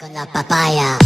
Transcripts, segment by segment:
Con la papaya.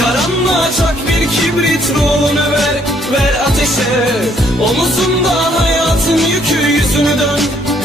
Karanlığa bir kibrit ruhunu ver Ver ateşe Omuzunda hayatın yükü yüzünü dön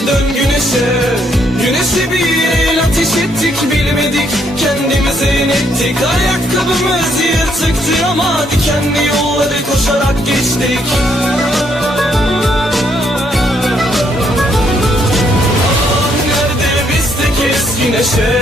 Dön güneşe Güneşe bir ettik bilmedik Kendimize inettik. Ayakkabımız yırtıktı ama Dikenli yolları koşarak geçtik. Ah, Nerede bizdeki eski neşe?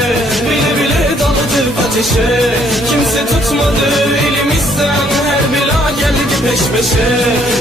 Bile bile daladık ateşe. Kimse tutmadı elimizden Her bela geldi peş peşe.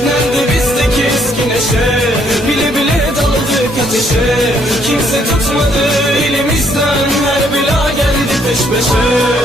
Nerede bizdeki eski neşe? Bile bile daladık ateşe geldi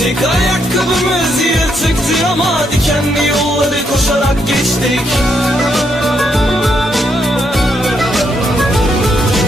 İnettik Ayakkabımız yırtıktı ama Dikenli yolları koşarak geçtik.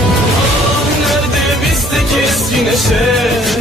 Ah, Nerede bizdeki eski neşe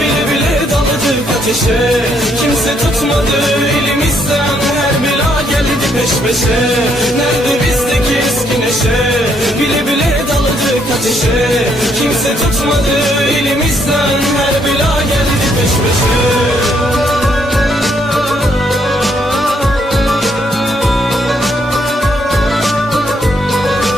Bile bile daladık ateşe. Kimse tutmadı elimizden Her bela geldi peş peşe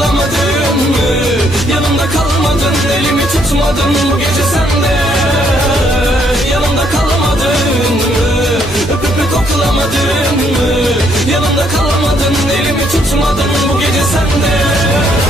Öpüp koklamadın mı? Yanımda kalmadın, elimi tutmadın bu gece sende Yanımda kalamadın mı? Öpüp koklamadın mı? Yanımda kalamadın, elimi tutmadın bu gece sende Karanlığa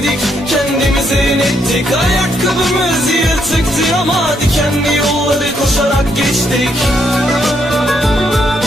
bilmedik Kendimize inettik Ayakkabımız yırtıktı ama Dikenli yolları koşarak geçtik. Ah,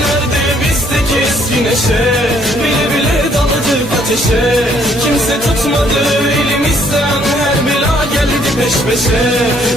Nerede bizdeki eski neşe Bile bile daladık ateşe. Kimse tutmadı elimizden Her bela geldi peş peşe.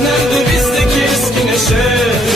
Nerede bizdeki eski neşe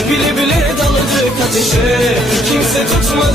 Bile bile daladık ateşe. Kimse tutmadı